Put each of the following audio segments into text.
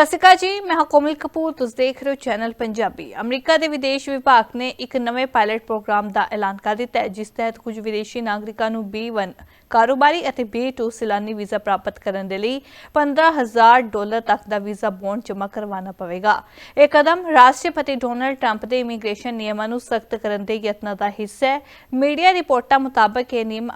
ਸਤਿ ਸ਼੍ਰੀ ਅਕਾਲ ਜੀ, ਮੈਂ ਹਾਂ ਕੋਮਲ ਕਪੂਰ, ਤੁਸੀਂ ਦੇਖ ਰਹੇ ਹੋ ਚੈਨਲ ਪੰਜਾਬੀ। ਅਮਰੀਕਾ ਦੇ ਵਿਦੇਸ਼ ਵਿਭਾਗ ਨੇ ਇੱਕ ਨਵੇਂ ਪਾਇਲਟ ਪ੍ਰੋਗਰਾਮ ਦਾ ਐਲਾਨ ਕਰ ਦਿੱਤਾ ਹੈ, ਜਿਸ ਤਹਿਤ ਕੁਝ ਵਿਦੇਸ਼ੀ ਨਾਗਰਿਕਾਂ ਨੂੰ B1 ਕਾਰੋਬਾਰੀ ਅਤੇ B2 ਸੈਲਾਨੀ ਵੀਜ਼ਾ ਪ੍ਰਾਪਤ ਕਰਨ ਦੇ ਲਈ 15000 ਡਾਲਰ ਤੱਕ ਦਾ ਵੀਜ਼ਾ ਬੌਂਡ ਜਮ੍ਹਾਂ ਕਰਵਾਉਣਾ ਪਵੇਗਾ। ਇਹ ਕਦਮ ਰਾਸ਼ਟਰਪਤੀ ਡੋਨਲਡ ਟਰੰਪ ਦੇ ਇਮੀਗ੍ਰੇਸ਼ਨ ਨਿਯਮਾਂ ਨੂੰ ਸਖਤ ਕਰਨ ਦੇ ਯਤਨਾਂ ਦਾ ਹਿੱਸਾ ਹੈ। ਮੀਡੀਆ ਰਿਪੋਰਟਾਂ ਮੁਤਾਬਕ ਇਹ ਨਿਯਮ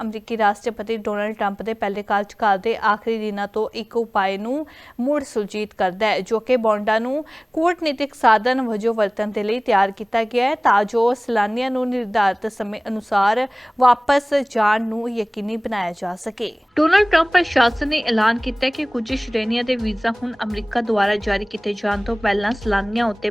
ਅਮਰੀਕੀ ਰਾਸ਼ਟਰਪਤੀ ਡੋਨਲਡ ਟਰੰਪ ਦੇ ਪਹਿਲੇ ਕਾਰਜਕਾਲ ਦੇ ਆਖਰੀ ਦਿਨਾਂ ਤੋਂ ਇੱਕ ਉਪਾਅ ਨੂੰ ਮੁੜ ਸੁਰਜੀਤ ਕਰਦਾ ਹੈ। ਜੋ ਕਿ ਬੌਂਡਾਂ ਨੂੰ ਕੂਟਨੀਤਿਕ ਸਾਧਨ ਵਜੋਂ ਵਰਤਣ ਦੇ ਲਈ ਤਿਆਰ ਕੀਤਾ ਗਿਆ ਹੈ, ਤਾਂ ਜੋ ਸੈਲਾਨੀਆਂ ਨੂੰ ਨਿਰਧਾਰਤ ਸਮੇਂ ਅਨੁਸਾਰ ਵਾਪਸ ਜਾਣ ਨੂੰ ਯਕੀਨੀ ਬਣਾਇਆ ਜਾ ਸਕੇ। ਡੋਨਲਡ ਟਰੰਪ ਪ੍ਰਸ਼ਾਸਨ ਨੇ ਐਲਾਨ ਕੀਤਾ ਕਿ ਕੁਝ ਸ਼੍ਰੇਣੀਆਂ ਦੇ ਵੀਜ਼ਾ ਹੁਣ ਅਮਰੀਕਾ ਦੁਆਰਾ ਜਾਰੀ ਕੀਤੇ ਜਾਣ ਤੋਂ ਪਹਿਲਾਂ ਸੈਲਾਨੀਆਂ ਉੱਤੇ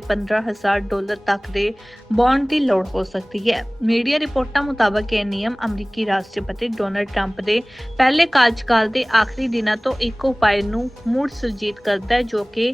15000 ਡਾਲਰ ਤੱਕ ਦੇ ਬੌਂਡ ਦੀ ਲੋੜ ਹੋ ਸਕਦੀ ਹੈ। ਮੀਡੀਆ ਰਿਪੋਰਟਾਂ ਮੁਤਾਬਕ ਇਹ ਨਿਯਮ ਅਮਰੀਕੀ ਰਾਸ਼ਟਰਪਤੀ ਡੋਨਲਡ ਟਰੰਪ ਦੇ ਪਹਿਲੇ ਕਾਰਜਕਾਲ ਦੇ ਆਖਰੀ ਦਿਨਾਂ ਤੋਂ ਇੱਕ ਉਪਾਅ ਨੂੰ ਮੁੜ ਸੁਰਜੀਤ ਕਰਦਾ ਹੈ, ਜੋ ਕਿ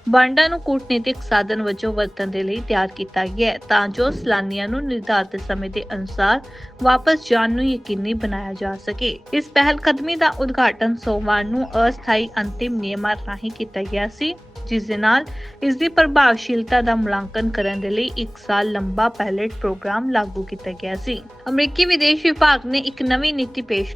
ਬਾਂਡਾਂ ਨੂੰ ਕੂਟਨੀਤਿਕ ਸਾਧਨ ਵਜੋਂ ਵਰਤਣ ਦੇ ਲਈ ਤਿਆਰ ਕੀਤਾ ਗਿਆ ਹੈ, ਤਾਂ ਜੋ ਸੈਲਾਨੀਆਂ ਨੂੰ ਨਿਰਧਾਰਤ ਸਮੇਂ ਦੇ ਅਨੁਸਾਰ ਵਾਪਸ ਜਾਣ ਨੂੰ ਯਕੀਨੀ ਬਣਾਇਆ ਜਾ ਸਕੇ। ਇਸ ਪਹਿਲ ਕਦਮੀ ਦਾ ਉਦਘਾਟਨ ਸੋਮਵਾਰ ਨੂੰ ਅਸਥਾਈ ਅੰਤਿਮ ਨਿਯਮਾਂ ਰਾਹੀਂ ਕੀਤਾ ਗਿਆ ਸੀ, ਜਿਸ ਦੇ ਨਾਲ ਇਸ ਦੀ ਪ੍ਰਭਾਵਸ਼ੀਲਤਾ ਦਾ ਮੁਲਾਂਕਣ ਕਰਨ ਦੇ ਲਈ 1 ਸਾਲ ਲੰਬਾ ਪਾਇਲਟ ਪ੍ਰੋਗਰਾਮ ਲਾਗੂ ਕੀਤਾ ਗਿਆ ਸੀ। ਅਮਰੀਕੀ ਵਿਦੇਸ਼ ਵਿਭਾਗ ਨੇ ਇੱਕ ਨਵੀਂ ਨੀਤੀ ਪੇਸ਼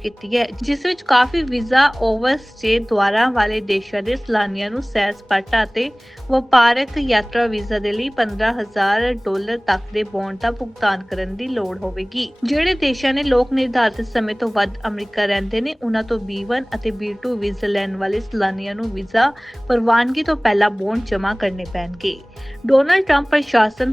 ਕੀਤੀ ਹੈ, ਜਿਸ ਵਿੱਚ ਕਾਫੀ ਵੀਜ਼ਾ ਓਵਰਸਟੇ ਦੁਆਰਾ ਵਾਲੇ ਦੇਸ਼ਾਂ ਦੇ ਸੈਲਾਨੀਆਂ ਨੂੰ ਸੈਰ ਸਪਾਟਾ ਅਤੇ ਵਪਾਰਕ ਯਾਤਰਾ ਵੀਜ਼ਾ ਦੇ ਲਈ 15000 ਡਾਲਰ ਤੱਕ ਦੇ ਬੌਂਡ ਦਾ ਭੁਗਤਾਨ ਕਰਨ ਦੀ ਲੋੜ ਹੋਵੇਗੀ। ਜਿਹੜੇ ਦੇਸ਼ਾਂ ਨੇ ਲੋਕ ਨਿਰਧਾਰਿਤ ਸਮੇਂ ਤੋਂ ਵੱਧ ਅਮਰੀਕਾ ਰਹਿੰਦੇ ਨੇ, ਉਹਨਾਂ ਤੋਂ B1 ਅਤੇ B2 ਵੀਜ਼ਾ ਲੈਣ ਵਾਲੇ ਸੈਲਾਨੀਆਂ ਨੂੰ ਵੀਜ਼ਾ ਪ੍ਰਵਾਨਗੀ ਤੋਂ ਪਹਿਲਾਂ ਬੌਂਡ ਜਮ੍ਹਾਂ ਕਰਨੇ ਪੈਣਗੇ। ਡੋਨਲਡ ਟਰੰਪ ਪ੍ਰਸ਼ਾਸਨ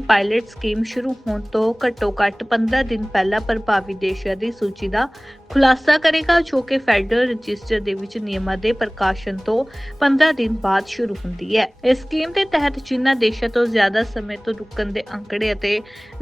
ਪਾਇਲਟ ਸਕੀਮ ਸ਼ੁਰੂ ਹੋਣ ਤੋਂ ਘੱਟੋ-ਘੱਟ 15 ਦਿਨ ਪਹਿਲਾਂ ਪ੍ਰਭਾਵਿਤ ਦੇਸ਼ਾਂ ਦੀ ਸੂਚੀ ਦਾ ਖੁਲਾਸਾ ਕਰੇਗਾ, ਜੋ ਕਿ ਫੈਡਰਲ ਰਜਿਸਟਰ ਦੇ ਵਿੱਚ ਨਿਯਮਾਂ ਦੇ ਪ੍ਰਕਾਸ਼ਨ ਤੋਂ 15 ਦਿਨ ਬਾਅਦ ਸ਼ੁਰੂ ਹੁੰਦੀ ਹੈ। ਇਸ ਸਕੀਮ ਦੇ ਤਹਿਤ ਜਿਨ੍ਹਾਂ ਦੇਸ਼ਾਂ ਤੋਂ ਜ਼ਿਆਦਾ ਸਮੇਂ ਤੋਂ ਰੁਕਣ ਦੇ ਅੰਕੜੇ ਅਤੇ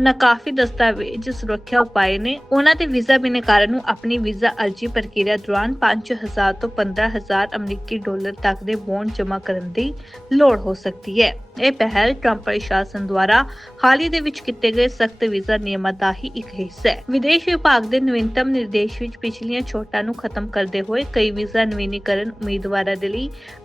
ਨਾਕਾਫੀ ਦਸਤਾਵੇਜ਼ ਸੁਰੱਖਿਆ ਉਪਾਅ ਨੇ, ਉਹਨਾਂ ਦੇ ਵੀਜ਼ਾ ਬਿਨੇਕਾਰਾਂ ਨੂੰ ਆਪਣੀ ਵੀਜ਼ਾ ਅਰਜ਼ੀ ਪ੍ਰਕਿਰਿਆ ਦੌਰਾਨ 5000 ਤੋਂ 15000 ਅਮਰੀਕੀ ਡਾਲਰ ਤੱਕ ਦੇ ਬੌਂਡ ਜਮ੍ਹਾਂ ਕਰਨ ਦੀ ਲੋੜ ਹੋ ਸਕਦੀ ਹੈ। ਇਹ ਪਹਿਲ ਟਰੰਪ ਪ੍ਰਸ਼ਾਸਨ ਦੁਆਰਾ ਹਾਲ ਹੀ ਦੇ ਵਿੱਚ ਕੀਤੇ ਗਏ ਸਖਤ ਵੀਜ਼ਾ ਨਿਯਮਾਂ ਦਾ ਹੀ ਇੱਕ ਹਿੱਸਾ ਹੈ। ਵਿਦੇਸ਼ ਵਿਭਾਗ ਦੇ ਨਵੀਨਤਮ ਨਿਰਦੇਸ਼ ਵਿੱਚ ਪਿਛਲੀਆਂ ਛੋਟਾਂ ਨੂੰ ਖਤਮ ਕਰਦੇ ਹੋਏ ਕਈ ਵੀਜ਼ਾ ਨਵੀਨੀਕਰਨ ਉਮੀਦਵਾਰਾਂ ਦੇ ਲਈ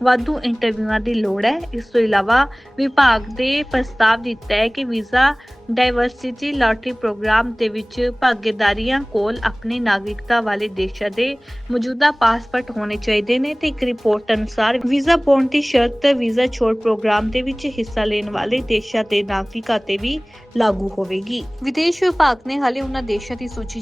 ਵਾਧੂ ਇੰਟਰਵਿਊਆਂ ਦੀ ਲੋੜ ਹੈ। ਇਸ ਤੋਂ ਇਲਾਵਾ ਵਿਭਾਗ ਦੇ ਪ੍ਰਸਤਾਵ ਦਿੱਤਾ ਹੈ ਕਿ ਵੀਜ਼ਾ ਡਾਈਵਰਸਿਟੀ ਲਾਟਰੀ ਪ੍ਰੋਗਰਾਮ ਦੇ ਵਿੱਚ ਭਾਗੀਦਾਰੀਆਂ ਕੋਲ ਆਪਣੀ ਨਾਗਰਿਕਤਾ ਵਾਲੇ ਦੇਸ਼ਾਂ ਦੇ ਮੌਜੂਦਾ ਪਾਸਪੋਰਟ ਹੋਣੇ ਚਾਹੀਦੇ ਨੇ ਤੇ ਇੱਕ ਰਿਪੋਰਟ ਅਨੁਸਾਰ ਵੀਜ਼ਾ ਬੌਂਡ ਦੀ ਸ਼ਰਤ ਵੀਜ਼ਾ ਛੋੜ ਪ੍ਰੋਗਰਾਮ ਦੇ ਵਿੱਚ ਹਿੱਸਾ ਲੈਣ ਵਾਲੇ ਦੇਸ਼ਾਂ ਦੇ ਨਾਗਰਿਕਾਂ ਤੇ ਵੀ ਲਾਗੂ ਹੋਵੇਗੀ। ਵਿਦੇਸ਼ ਵਿਭਾਗ ਨੇ ਹਾਲੇ ਉਹਨਾਂ ਦੇਸ਼ਾਂ ਦੀ ਸੂਚੀ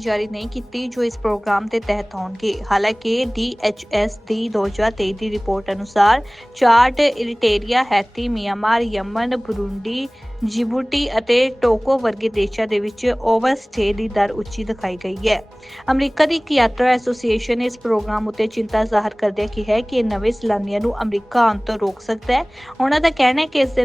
ਜਾਰੀ ਨਹੀਂ ਕੀਤੀ ਜੋ ਇਸ ਪ੍ਰੋਗਰਾਮ ਦੇ ਤਹਿਤ ਆਉਣਗੇ। ਹਾਲਾਂਕਿ DHS ਦੀ 2023 ਦੀ ਰਿਪੋਰਟ ਅਨੁਸਾਰ ਚਾਰਟ ਇਰੀਟੇਰੀਆ ચીનથી મ્યાનમાર યમન બુરુંડી ਜਿਬੂਟੀ ਅਤੇ ਟੋਕੋ ਵਰਗੇ ਦੇਸ਼ਾਂ ਦੇ ਵਿੱਚ ਓਵਰਸਟੇ ਦੀ ਦਰ ਉੱਚੀ ਦਿਖਾਈ ਗਈ ਹੈ। ਅਮਰੀਕਾ ਦੀ ਇੱਕ ਯਾਤਰਾ ਐਸੋਸੀਏਸ਼ਨ ਨੇ ਇਸ ਪ੍ਰੋਗਰਾਮ ਉੱਤੇ ਚਿੰਤਾ ਜ਼ਾਹਰ ਕਰਦਿਆਂ ਕਿਹਾ ਕਿ ਇਹ ਨਵੇਂ ਸੈਲਾਨੀਆਂ ਨੂੰ ਅਮਰੀਕਾ ਆਉਣ ਤੋਂ ਰੋਕ ਸਕਦਾ ਹੈ। ਉਹਨਾਂ ਦਾ ਕਹਿਣਾ ਹੈ ਕਿ ਇਸ ਦੇ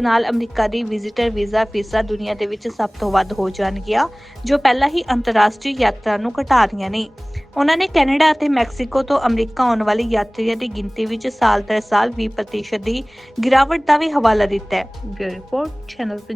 ਨਾਲ ਅਮਰੀਕਾ ਦੀ ਵਿਜ਼ਿਟਰ ਵੀਜ਼ਾ ਫੀਸਾਂ ਦੁਨੀਆ ਦੇ ਵਿੱਚ ਸਭ ਤੋਂ ਵੱਧ ਹੋ ਜਾਣਗੀਆਂ, ਜੋ ਪਹਿਲਾਂ ਹੀ ਅੰਤਰਰਾਸ਼ਟਰੀ ਯਾਤਰਾ ਨੂੰ ਘਟਾ ਰਹੀਆਂ ਨੇ। ਉਹਨਾਂ ਨੇ ਕੈਨੇਡਾ ਅਤੇ ਮੈਕਸੀਕੋ ਤੋਂ ਅਮਰੀਕਾ ਆਉਣ ਵਾਲੇ ਯਾਤਰੀਆਂ ਦੀ ਗਿਣਤੀ ਵਿੱਚ ਸਾਲ ਦਰ ਸਾਲ 20% ਦੀ ਗਿਰਾਵਟ ਦਾ ਵੀ ਹਵਾਲਾ ਦਿੱਤਾ ਹੈ। Bureau report channel